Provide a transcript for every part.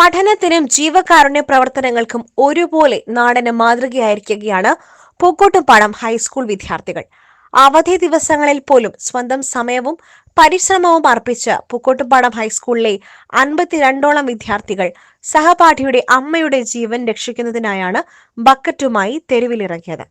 പഠനത്തിനും ജീവകാരുണ്യ പ്രവർത്തനങ്ങൾക്കും ഒരുപോലെ നാടിന് മാതൃകയായിരിക്കുകയാണ് പൂക്കോട്ടുംപാടം ഹൈസ്കൂൾ വിദ്യാർത്ഥികൾ. അവധി ദിവസങ്ങളിൽ പോലും സ്വന്തം സമയവും പരിശ്രമവും അർപ്പിച്ച് പൂക്കോട്ടുംപാടം ഹൈസ്കൂളിലെ അൻപത്തിരണ്ടോളം വിദ്യാർത്ഥികൾ സഹപാഠിയുടെ അമ്മയുടെ ജീവൻ രക്ഷിക്കുന്നതിനായാണ് ബക്കറ്റുമായി തെരുവിലിറങ്ങിയത്.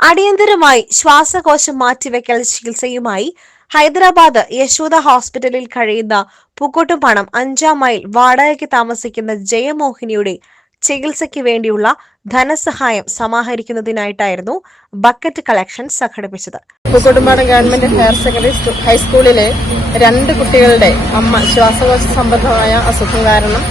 അടിയന്തരമായി ശ്വാസകോശം മാറ്റിവെക്കൽ ചികിത്സയുമായി ഹൈദരാബാദ് യശോദ ഹോസ്പിറ്റലിൽ കഴിയുന്ന പൂക്കോട്ടുംപാണം അഞ്ചാം മൈൽ വാടകയ്ക്ക് താമസിക്കുന്ന ജയമോഹിനിയുടെ ചികിത്സയ്ക്ക് വേണ്ടിയുള്ള ധനസഹായം സമാഹരിക്കുന്നതിനായിട്ടായിരുന്നു ബക്കറ്റ് കളക്ഷൻ സംഘടിപ്പിച്ചത്. പൂക്കോട്ടുംപാടം ഗവൺമെന്റ് ഹയർ സെക്കൻഡറി സ്കൂ- ഹൈസ്കൂളിലെ രണ്ട് കുട്ടികളുടെ അമ്മ ശ്വാസകോശ സംബന്ധമായ അസുഖം കാരണം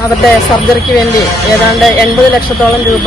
അവരുടെ സർജറിക്ക് വേണ്ടി ഏതാണ്ട് എൺപത് ലക്ഷത്തോളം രൂപ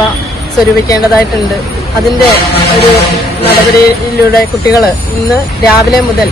സ്വരൂപിക്കേണ്ടതായിട്ടുണ്ട്. അതിന്റെ ഒരു നടപടിയിലൂടെ കുട്ടികൾ ഇന്ന് രാവിലെ മുതൽ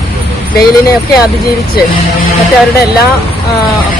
വെയിലിനെയൊക്കെ അതിജീവിച്ച് മറ്റവരുടെ എല്ലാ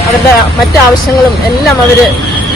അവരുടെ മറ്റാവശ്യങ്ങളും എല്ലാം അവർ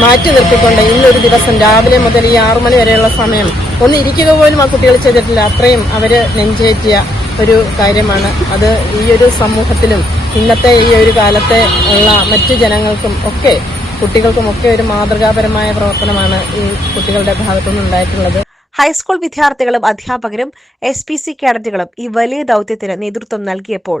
മാറ്റി നിർത്തിക്കൊണ്ട് ഇന്നൊരു ദിവസം രാവിലെ മുതൽ ഈ ആറു മണി വരെയുള്ള സമയം ഒന്ന് ഇരിക്കുക പോലും ആ കുട്ടികൾ ചെയ്തിട്ടില്ല. അത്രയും അവർ നെഞ്ചേറ്റിയ ഒരു കാര്യമാണ്. അത് ഈ ഒരു സമൂഹത്തിലും ഇന്നത്തെ ഈ ഒരു കാലത്തെ ഉള്ള മറ്റു ജനങ്ങൾക്കും ഒക്കെ കുട്ടികൾക്കും ഒക്കെ ഒരു മാതൃകാപരമായ പ്രവർത്തനമാണ് ഈ കുട്ടികളുടെ ഭാഗത്തുനിന്ന് ഉണ്ടായിട്ടുള്ളത് ഹൈസ്കൂൾ വിദ്യാർത്ഥികളും അധ്യാപകരും എസ് പി സി കേഡറ്റുകളും ഈ വലിയ ദൗത്യത്തിന് നേതൃത്വം നൽകിയപ്പോൾ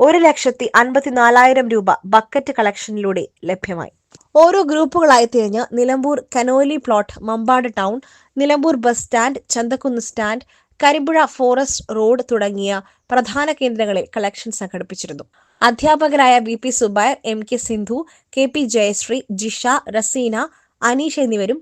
ഒരു ലക്ഷത്തി അൻപത്തിനാലായിരം രൂപ ബക്കറ്റ് കളക്ഷനിലൂടെ ലഭ്യമായി. ഓരോ ഗ്രൂപ്പുകളായി തിരിഞ്ഞ് Nilambur Canoli plot Mampad town Nilambur bus stand Chandakkunnu stand Karimpuzha forest road തുടങ്ങിയ പ്രധാന കേന്ദ്രങ്ങളിൽ കളക്ഷൻ സംഘടിപ്പിച്ചിരുന്നു. അധ്യാപകരായ V P Zubair M K Sindhu K P Jayasree Jisha Raseena Aneesh എന്നിവരും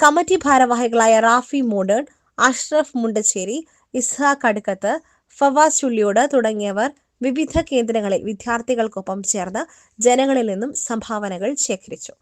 കമ്മിറ്റി ഭാരവാഹികളായ റാഫി മോഡേൺ അഷ്റഫ് മുണ്ടശ്ശേരി ഇസ്ഹാഖ് അടുക്കത്ത് ഫവാസ് ചുള്ളിയോട് തുടങ്ങിയവർ വിവിധ കേന്ദ്രങ്ങളിൽ വിദ്യാർത്ഥികൾക്കൊപ്പം ചേർന്ന് ജനങ്ങളിൽ നിന്നും സംഭാവനകൾ ശേഖരിച്ചു.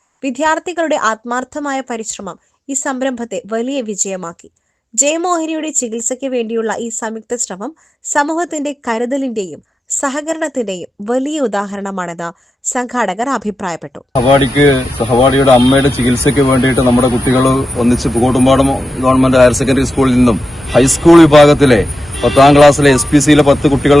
വിദ്യാർത്ഥികളുടെ ആത്മാർത്ഥമായ പരിശ്രമം ഈ സംരംഭത്തെ വലിയ വിജയമാക്കി. ജയമോഹിനിയുടെ ചികിത്സയ്ക്ക് വേണ്ടിയുള്ള ഈ സംയുക്ത ശ്രമം സമൂഹത്തിന്റെ കരുതലിന്റെയും സഹകരണത്തിന്റെയും വലിയ ഉദാഹരണമാണെന്ന് സംഘാടകർ അഭിപ്രായപ്പെട്ടു. സഹപാഠിക്ക് സഹപാഠിയുടെ അമ്മയുടെ ചികിത്സയ്ക്ക് വേണ്ടിയിട്ട് നമ്മുടെ കുട്ടികൾ ഒന്നിച്ച് പൂക്കോട്ടുംപാടം ഗവൺമെന്റ് ഹയർ സെക്കൻഡറി സ്കൂളിൽ നിന്നും ഹൈസ്കൂൾ വിഭാഗത്തിലെ പത്താം ക്ലാസ്സിലെ എസ് പി സിയിലെ പത്ത് കുട്ടികൾ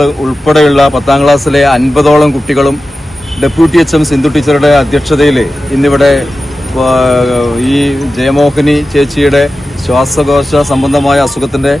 ഉൾപ്പെടെയുള്ള പത്താം ക്ലാസ്സിലെ അൻപതോളം കുട്ടികളും ഡെപ്യൂട്ടി എച്ച് എം സിന്ധു ടീച്ചറുടെ അധ്യക്ഷതയിൽ ഇന്നിവിടെ ഈ ജയമോഹിനി ചേച്ചിയുടെ ശ്വാസകോശ സംബന്ധമായ അസുഖത്തിന്റെ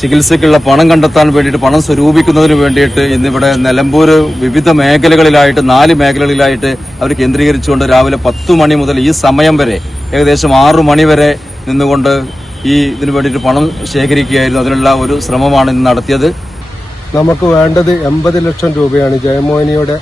ചികിത്സയ്ക്കുള്ള പണം കണ്ടെത്താൻ വേണ്ടിയിട്ട് പണം സ്വരൂപിക്കുന്നതിന് വേണ്ടിയിട്ട് ഇന്നിവിടെ നിലമ്പൂർ വിവിധ മേഖലകളിലായിട്ട് നാല് മേഖലകളിലായിട്ട് അവർ കേന്ദ്രീകരിച്ചുകൊണ്ട് രാവിലെ പത്തു മണി മുതൽ ഈ സമയം വരെ ഏകദേശം ആറു മണി വരെ നിന്നുകൊണ്ട് ഈ ഇതിനു വേണ്ടിയിട്ട് പണം ശേഖരിക്കുകയായിരുന്നു. അതിനുള്ള ഒരു ശ്രമമാണ് ഇന്ന് നടത്തിയത്. നമുക്ക് വേണ്ടത് എൺപത് ലക്ഷം രൂപയാണ്. ജയമോഹിനിയുടെ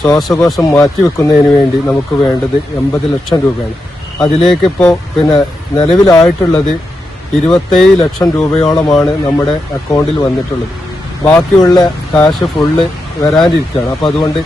ശ്വാസകോശം മാറ്റിവെക്കുന്നതിന് വേണ്ടി നമുക്ക് വേണ്ടത് എൺപത് ലക്ഷം രൂപയാണ്. അതിലേക്ക് ഇപ്പോൾ പിന്നെ നിലവിലായിട്ടുള്ളത് ഇരുപത്തേഴ് ലക്ഷം രൂപയോളമാണ് നമ്മുടെ അക്കൗണ്ടിൽ വന്നിട്ടുള്ളത്. ബാക്കിയുള്ള കാശ് ഫുള്ള് വരാനിരിക്കുകയാണ്. അപ്പോൾ അതുകൊണ്ട്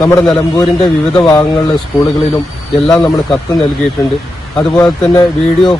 നമ്മുടെ നിലമ്പൂരിന്റെ വിവിധ ഭാഗങ്ങളിലെ സ്കൂളുകളിലും എല്ലാം നമ്മൾ കത്ത് നൽകിയിട്ടുണ്ട്. അതുപോലെ തന്നെ വീഡിയോ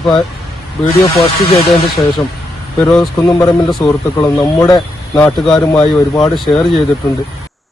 വീഡിയോ പോസ്റ്റ് ചെയ്തതിന് ശേഷം ഫിറോസ് കുന്നുംപറമ്പിന്റെ സുഹൃത്തുക്കളും നമ്മുടെ നാട്ടുകാരുമായി ഒരുപാട് ഷെയർ ചെയ്തിട്ടുണ്ട്.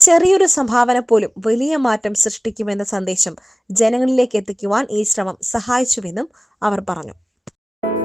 ചെറിയൊരു സംഭാവന പോലും വലിയ മാറ്റം സൃഷ്ടിക്കുമെന്ന സന്ദേശം ജനങ്ങളിലേക്ക് എത്തിക്കുവാൻ ഈ ശ്രമം സഹായിച്ചുവെന്നും അവർ പറഞ്ഞു.